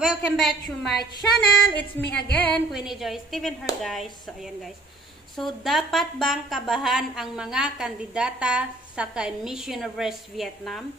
welcome back to my channel. It's me again, Queenie Joy Steven her guys. So, ayan guys. So, dapat bang kabahan ang mga kandidata sa Miss Universe Vietnam?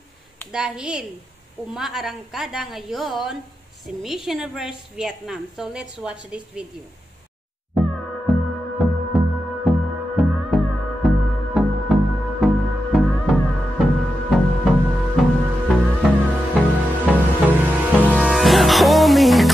Dahil umaarangkada ngayon si Miss Universe Vietnam. So, let's watch this video.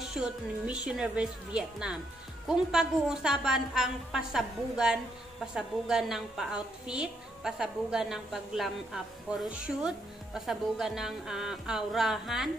shoot ni Miss Vietnam. Kung pag-uusapan ang pasabugan, pasabugan ng pa-outfit, pasabugan ng pag-glam up photo shoot, pasabugan ng ah, aurahan,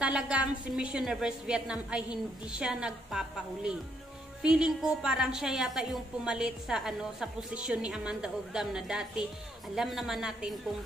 talagang si Miss Vietnam ay hindi siya nagpapahuli. Feeling ko parang siya yata yung pumalit sa ano sa posisyon ni Amanda Ogdam na dati. Alam naman natin kung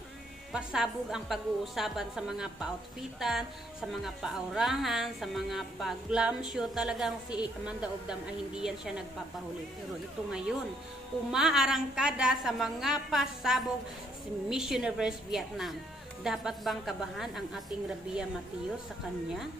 pasabog ang pag-uusapan sa mga pa-outfitan, sa mga pa-aurahan, sa mga pa-glam shoot. Talagang si Amanda Ogdam ay hindi yan siya nagpapahuli. Pero ito ngayon, umaarangkada sa mga pasabog si Miss Universe Vietnam. Dapat bang kabahan ang ating Rabia Mateo sa kanya?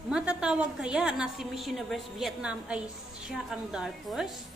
Matatawag kaya na si Miss Universe Vietnam ay siya ang dark horse?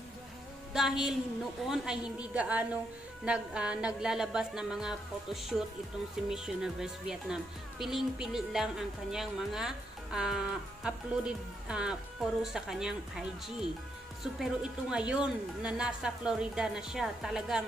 Dahil noon ay hindi gaano nag, ah, naglalabas ng mga photoshoot itong si Miss Universe Vietnam. Piling-pili lang ang kanyang mga ah, uploaded ah, photo sa kanyang IG. So, pero ito ngayon na nasa Florida na siya, talagang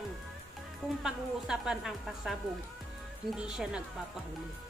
kung pag-uusapan ang pasabog, hindi siya nagpapahuli.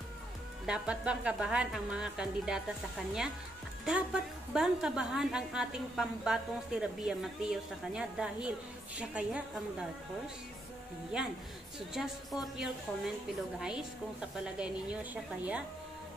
Dapat bang kabahan ang mga kandidata sa kanya? At dapat bang kabahan ang ating pambatong si Rabia Mateo sa kanya dahil siya kaya ang dark horse? Ayan. So just put your comment below guys kung sa palagay ninyo siya kaya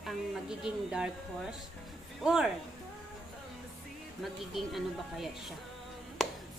ang magiging dark horse or magiging ano ba kaya siya?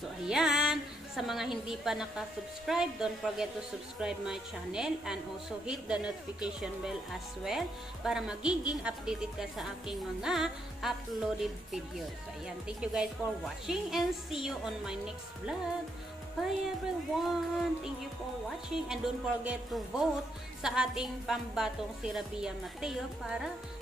So, ayan. Sa mga hindi pa nakasubscribe, don't forget to subscribe my channel and also hit the notification bell as well para magiging updated ka sa aking mga uploaded videos. So, ayan. Thank you guys for watching and see you on my next vlog. Bye everyone! Thank you for watching and don't forget to vote sa ating pambatong si Rabia Mateo para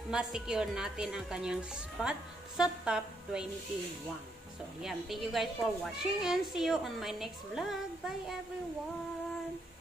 ma-secure natin ang kanyang spot sa top 21. So, ayan. Thank you guys for watching and see you on my next vlog. Bye, everyone!